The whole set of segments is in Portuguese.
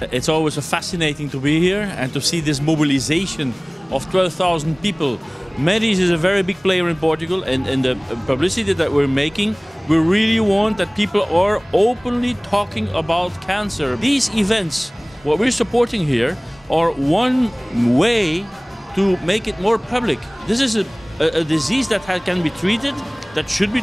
It's always fascinating to be here and to see this mobilization of 12,000 people. Medis is a very big player in Portugal, and, and the publicity that we're making, we really want that people are openly talking about cancer. These events, what we're supporting here, are one way to make it more public. This is a, a, a disease that ha- can be treated, that should be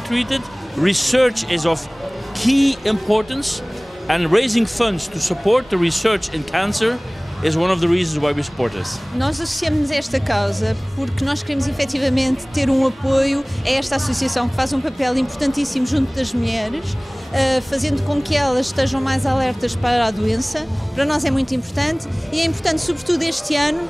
treated. Research is of key importance, and raising funds to support the research in cancer is one of the reasons why we support. Nós associamos esta causa porque nós queremos efetivamente ter um apoio a esta associação que faz um papel importantíssimo junto das mulheres, eh, fazendo com que elas estejam mais alertas para a doença. Para nós é muito importante e é importante, sobretudo este ano,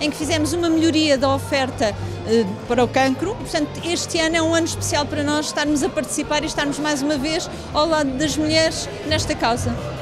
em que fizemos uma melhoria da oferta eh, para o cancro. Portanto, este ano é um ano especial para nós estarmos a participar e estarmos mais uma vez ao lado das mulheres nesta causa.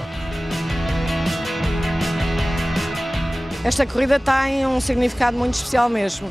Esta corrida tem um significado muito especial mesmo.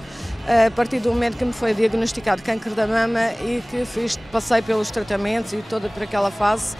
A partir do momento que me foi diagnosticado câncer da mama e que fiz, passei pelos tratamentos e toda por aquela fase,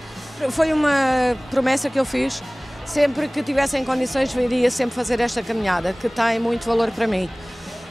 foi uma promessa que eu fiz. Sempre que tivesse em condições, iria sempre fazer esta caminhada, que tem muito valor para mim.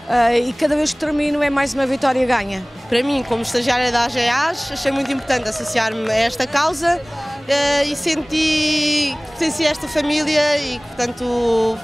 Ah, e cada vez que termino é mais uma vitória ganha. Para mim, como estagiária da AGEAS, achei muito importante associar-me a esta causa eh, e senti que pertencia a esta família e, portanto,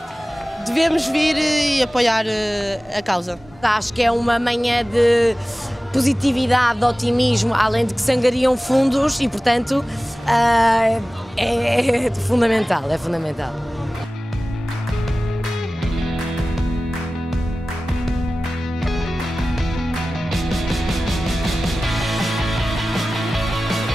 devemos vir e apoiar eh, a causa. Acho que é uma manhã de positividade, de otimismo, além de que sangariam fundos e, portanto, ah, é, é fundamental, é fundamental.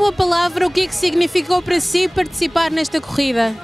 Numa palavra, o que é que significou para si participar nesta corrida?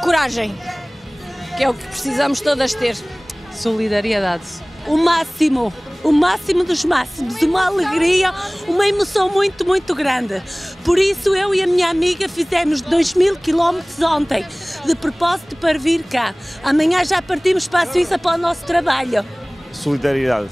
Coragem, que é o que precisamos todas ter. Solidariedade. o máximo, o máximo dos máximos, uma alegria, uma emoção muito, muito grande. Por isso eu e a minha amiga fizemos 2 mil quilómetros ontem, de propósito para vir cá. Amanhã já partimos para a Suíça para o nosso trabalho. Solidariedade.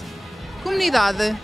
Comunidade.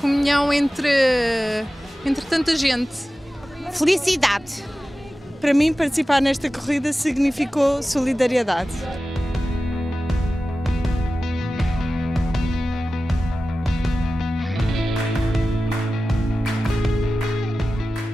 Comunhão entre, entre tanta gente. Felicidade. Para mim, participar nesta corrida significou solidariedade.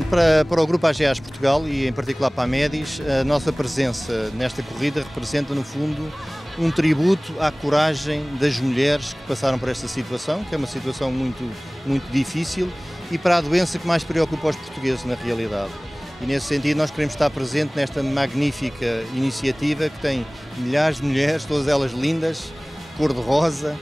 Para, para o Grupo AGAs Portugal e em particular para a MEDIS, a nossa presença nesta corrida representa, no fundo, um tributo à coragem das mulheres que passaram por esta situação, que é uma situação muito, muito difícil, e para a doença que mais preocupa os portugueses na realidade. E nesse sentido nós queremos estar presente nesta magnífica iniciativa que tem milhares de mulheres, todas elas lindas, cor-de-rosa,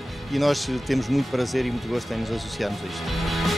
e nós temos muito prazer e muito gosto em nos associarmos a isto.